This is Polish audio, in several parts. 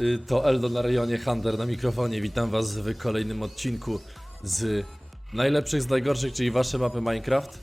Y, To Eldo na rejonie Hunter na mikrofonie. Witam was w kolejnym odcinku z najlepszych z najgorszych, czyli wasze mapy Minecraft.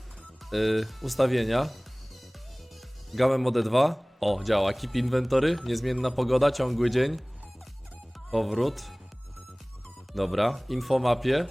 Y, ustawienia. Game Mode 2. O, działa. Keep inventory. Niezmienna pogoda, ciągły dzień. Powrót. Dobra. Info mapie.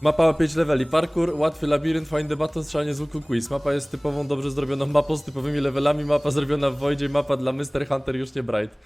Mapa ma 5 leveli. Parkour, łatwy labirynt, the button, strzelanie z łuku, quiz. Mapa jest typową, dobrze zrobioną mapą z typowymi levelami. Mapa zrobiona w Voidzie, mapa dla Mr. Hunter, już nie Bright.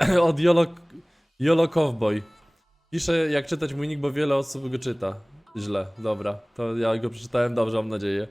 Od Yolo, Yolo Cowboy. Piszę jak czytać mój nick, bo wiele osób go czyta. Źle, dobra. To ja go przeczytałem dobrze, mam nadzieję.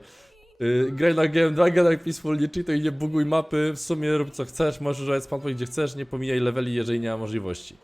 Yy, graj na game 2, graj na peaceful, nie cheatuj, nie buguj mapy. W sumie rób co chcesz, możesz używać spawnpoint gdzie chcesz, nie pomijaj leveli, jeżeli nie ma możliwości.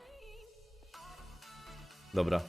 Dobra.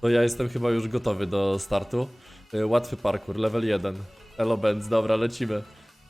To ja jestem chyba już gotowy do startu. Yy, łatwy parkour, level 1. Elo Benz, dobra, lecimy.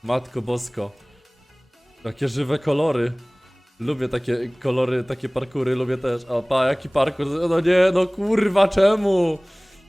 Matko Bosko. Jakie żywe kolory. Lubię takie kolory, takie parkury, lubię też. O, pa, jaki parkur? No nie, no kurwa, czemu?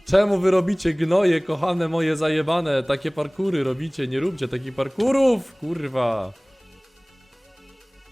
Czemu wy robicie gnoje, kochane moje zajebane? Takie parkury robicie, nie róbcie takich parkurów, kurwa.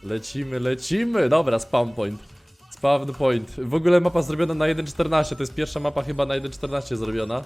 Lecimy, lecimy. Dobra, spawn point. Spawn point. W ogóle mapa zrobiona na 1.14, to jest pierwsza mapa chyba na 1.14 zrobiona.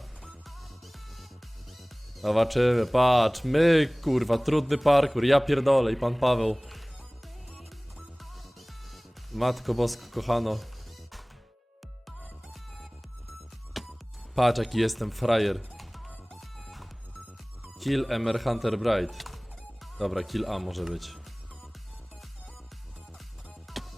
Zobaczymy, patrz, my, kurwa, trudny parkur, ja pierdolę i pan Paweł. Matko Bosko, kochano. Patrz jaki jestem frajer. Kill Emer Hunter Bright. Dobra, kill A może być.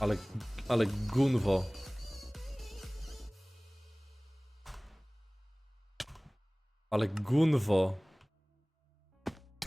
Ale, ale gunwo. Ale gunwo.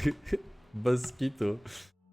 Bez kitu.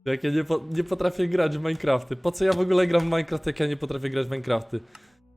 Jak ja nie, po, nie potrafię grać w Minecrafty. Po co ja w ogóle gram w Minecraft, jak ja nie potrafię grać w Minecrafty?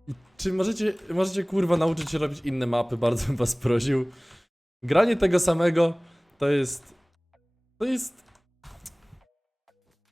I czy możecie, możecie kurwa nauczyć się robić inne mapy? Bardzo bym was prosił. Granie tego samego to jest... To jest...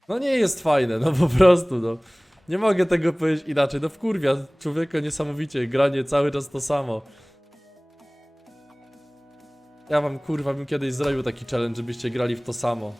No nie jest fajne, no po prostu, no. Nie mogę tego powiedzieć inaczej. No wkurwia człowieka niesamowicie. Granie cały czas to samo. Ja wam kurwa bym kiedyś zrobił taki challenge, żebyście grali w to samo.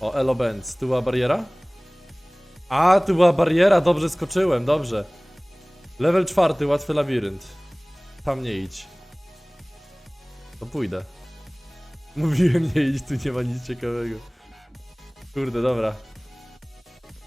O, Elo Benz. Tu była bariera? A, tu była bariera, dobrze skoczyłem, dobrze. Level czwarty, łatwy labirynt. Tam nie idź. To pójdę. Mówiłem nie idź, tu nie ma nic ciekawego. Kurde, dobra.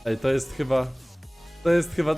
Ej, to jest chyba... To jest chyba...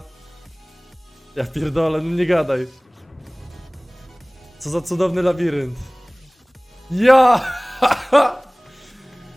Ja pierdolę, no nie gadaj. Co za cudowny labirynt. Ja!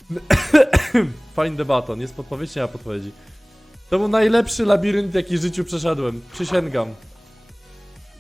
Find the button, jest podpowiedź, nie ma podpowiedzi. To był najlepszy labirynt, jaki w życiu przeszedłem. Przysięgam.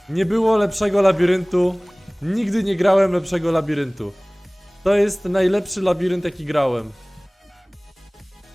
Nie było lepszego labiryntu. Nigdy nie grałem lepszego labiryntu. To jest najlepszy labirynt, jaki grałem.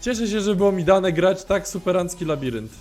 Cieszę się, że było mi dane grać tak superancki labirynt.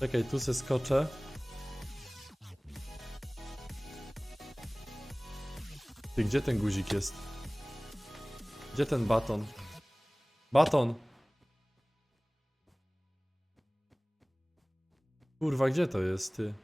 Czekaj, tu se skoczę. Ty, gdzie ten guzik jest? Gdzie ten baton? Baton! Kurwa, gdzie to jest, ty?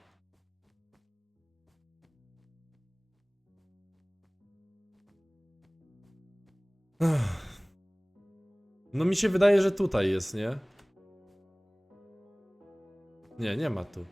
No mi się wydaje, że tutaj jest, nie? Nie, nie ma tu.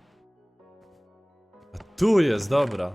A tu jest, dobra.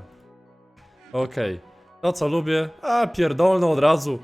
Okej. To co lubię? A, pierdolno od razu.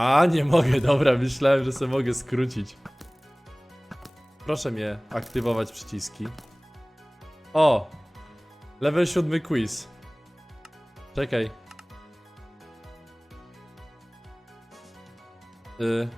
A, nie mogę, dobra, myślałem, że sobie mogę skrócić. Proszę mnie aktywować przyciski. O! Level 7 quiz. Czekaj. Y.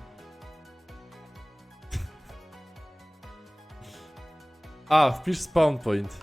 A, wpisz spawn point.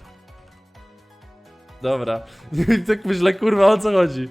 Dobra. tak myślę, kurwa, o co chodzi?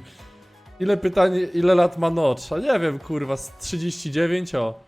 Ile pytań, ile lat ma Notch? A nie wiem, kurwa, z 39, o.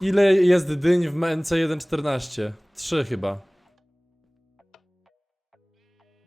Ile jest dyń w MNC 1.14? 3 chyba.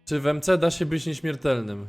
Czy w MC da się być nieśmiertelnym?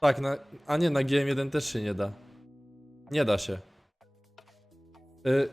Tak, na, a nie, na GM1 też się nie da. Nie da się. Y,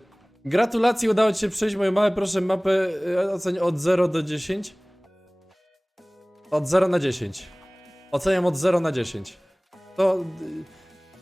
gratulacje, udało ci się przejść moją małe, proszę mapę y, oceń od 0 do 10. Od 0 na 10. Oceniam od 0 na 10. To.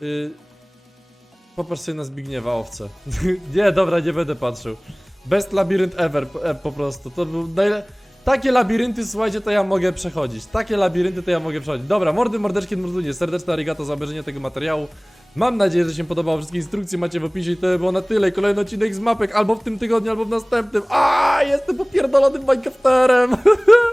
y, y, Popatrz sobie na Zbigniewa owce. nie, dobra, nie będę patrzył. Best labirynt ever, p- e, po prostu. To był najle... Takie labirynty, słuchajcie, to ja mogę przechodzić. Takie labirynty to ja mogę przechodzić. Dobra, mordy, mordeczki, mordunie. Serdeczne arigato za obejrzenie tego materiału. Mam nadzieję, że się podobało. Wszystkie instrukcje macie w opisie i to by było na tyle. Kolejny odcinek z mapek albo w tym tygodniu, albo w następnym. A, jestem popierdolonym Minecrafterem.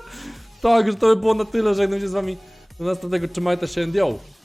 tak, że to by było na tyle. Żegnam się z wami do następnego. Trzymajcie się, yo.